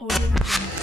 Audio Jungle.